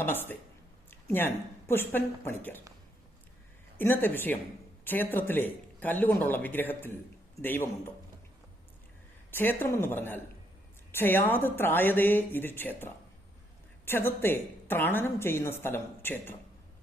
നമസ്തേ. ഞാൻ പുഷ്പൻ പണിക്കർ. ഇന്നത്തെ വിഷയം ക്ഷേത്രത്തിലെ കല്ലുകൊണ്ടുള്ള വിഗ്രഹത്തിൽ ദൈവമുണ്ടോ? ക്ഷേത്രമെന്ന് പറഞ്ഞാൽ ക്ഷയാത് ത്രായതേ ഇത് ക്ഷേത്ര. ക്ഷതത്തെ ത്രാണനം ചെയ്യുന്ന സ്ഥലം ക്ഷേത്രം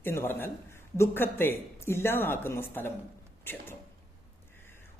എന്ന് പറഞ്ഞാൽ ദുഃഖത്തെ ഇല്ലാതാക്കുന്ന സ്ഥലം ക്ഷേത്രം.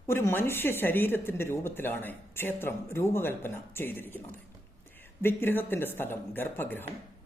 ഒരു മനുഷ്യ ശരീരത്തിന്റെ രൂപത്തിലാണ് ക്ഷേത്രം രൂപകൽപ്പന ചെയ്തിരിക്കുന്നത്. വിഗ്രഹത്തിന്റെ സ്ഥലം ഗർഭഗൃഹം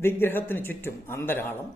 വിഗ്രഹത്തിന് ചുറ്റും അന്തരാളം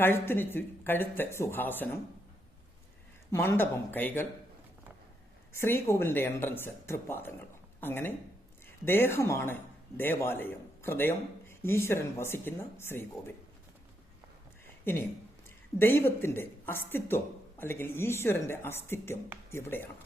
കഴുത്തിന് കഴുത്ത് സുഹാസനം മണ്ഡപം കൈകൾ ശ്രീകോവിലിന്റെ എൻട്രൻസ് തൃപ്പാദങ്ങൾ. അങ്ങനെ ദേഹമാണ് ദേവാലയം ഹൃദയം ഈശ്വരൻ വസിക്കുന്ന ശ്രീകോവിൽ. ഇനി ദൈവത്തിന്റെ അസ്തിത്വം അല്ലെങ്കിൽ ഈശ്വരന്റെ അസ്തിത്വം എവിടെയാണ്?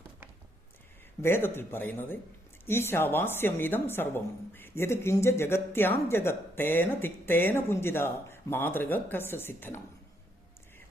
വേദത്തിൽ പറയുന്നത് ഈശാവാസ്യം ഇതം സർവം യത് കിഞ്ച ജഗത്യാം ജഗത്തേന തിക്തേന പുഞ്ചിത മാതൃക കസ്യസിദ്ധനം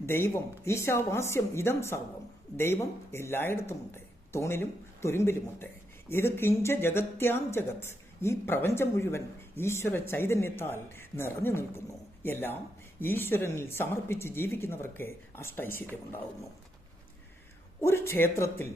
ദൈവം ഈശാവാസ്യം ഇതം സർവം ദൈവം എല്ലായിടത്തുമുണ്ട്. തൂണിലും തുരുമ്പിലുമുണ്ട്. ഇത് കിഞ്ച ജഗത്യാം ജഗത്. ഈ പ്രപഞ്ചം മുഴുവൻ ഈശ്വര ചൈതന്യത്താൽ നിറഞ്ഞു നിൽക്കുന്നു. എല്ലാം ഈശ്വരനിൽ സമർപ്പിച്ച് ജീവിക്കുന്നവർക്ക് അഷ്ടൈശ്വര്യമുണ്ടാകുന്നു. ഒരു ക്ഷേത്രത്തിൽ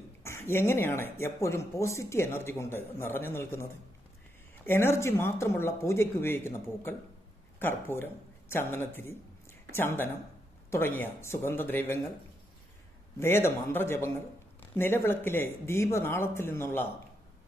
എങ്ങനെയാണ് എപ്പോഴും പോസിറ്റീവ് എനർജി കൊണ്ട് നിറഞ്ഞു നിൽക്കുന്നത്? എനർജി മാത്രമുള്ള പൂജയ്ക്ക് ഉപയോഗിക്കുന്ന പൂക്കൾ കർപ്പൂരം ചന്ദനത്തിരി ചന്ദനം തുടങ്ങിയ സുഗന്ധദ്രവ്യങ്ങൾ വേദമന്ത്രജപങ്ങൾ നിലവിളക്കിലെ ദീപനാളത്തിൽ നിന്നുള്ള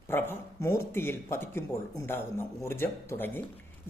പ്രഭ മൂർത്തിയിൽ പതിക്കുമ്പോൾ ഉണ്ടാകുന്ന ഊർജം തുടങ്ങി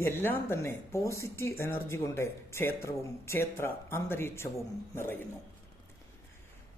എല്ലാം തന്നെ പോസിറ്റീവ് എനർജി കൊണ്ട് ക്ഷേത്രവും ക്ഷേത്ര അന്തരീക്ഷവും നിറയുന്നു.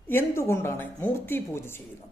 എന്തുകൊണ്ടാണ് മൂർത്തി പൂജ ചെയ്യുന്നത്?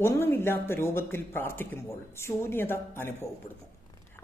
ഒന്നുമില്ലാത്ത രൂപത്തിൽ പ്രാർത്ഥിക്കുമ്പോൾ ശൂന്യത അനുഭവപ്പെടുന്നു.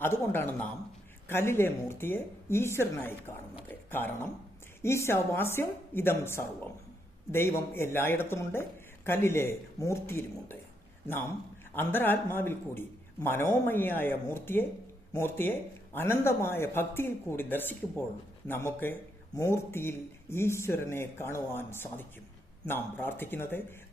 അതുകൊണ്ടാണ് നാം കല്ലിലെ മൂർത്തിയെ ഈശ്വരനായി കാണുന്നത്. കാരണം ഈശാവാസ്യം ഇതം സർവം. ദൈവം എല്ലായിടത്തുമുണ്ട് കല്ലിലെ മൂർത്തിയിലുമുണ്ട്. നാം അന്തരാത്മാവിൽ കൂടി മനോമയായ മൂർത്തിയെ മൂർത്തിയെ അനന്തമായ ഭക്തിയിൽ കൂടി ദർശിക്കുമ്പോൾ നമുക്ക് മൂർത്തിയിൽ ഈശ്വരനെ കാണുവാൻ സാധിക്കും. നാം പ്രാർത്ഥിക്കുന്നത്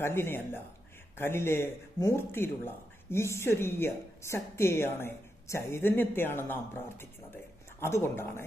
കല്ലിനെയല്ല. കല്ലിലെ മൂർത്തിയിലുള്ള ഈശ്വരീയ ശക്തിയെയാണ് ചൈതന്യത്തെയാണ് നാം പ്രാർത്ഥിക്കുന്നത്. അതുകൊണ്ടാണ്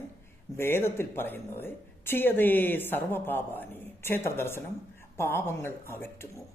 വേദത്തിൽ പറയുന്നത് ക്ഷീയതേ സർവപാപാനി ക്ഷേത്രദർശനം പാപങ്ങൾ അകറ്റുന്നു.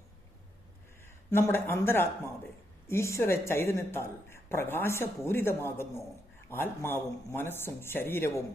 നമ്മുടെ അന്തരാത്മാവ് ഈശ്വര ചൈതന്യത്താൽ പ്രകാശപൂരിതമാകുന്നു. ആത്മാവും മനസ്സും ശരീരവും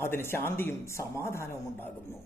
അതിന് ശാന്തിയും സമാധാനവും ഉണ്ടാകുന്നു.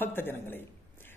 ഭക്തജനങ്ങളെ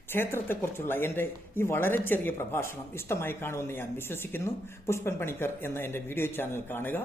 ക്ഷേത്രത്തെക്കുറിച്ചുള്ള എന്റെ ഈ വളരെ ചെറിയ പ്രഭാഷണം ഇഷ്ടമായി കാണുമെന്ന് ഞാൻ വിശ്വസിക്കുന്നു. പുഷ്പൻ പണിക്കർ എന്ന എന്റെ വീഡിയോ ചാനൽ കാണുക.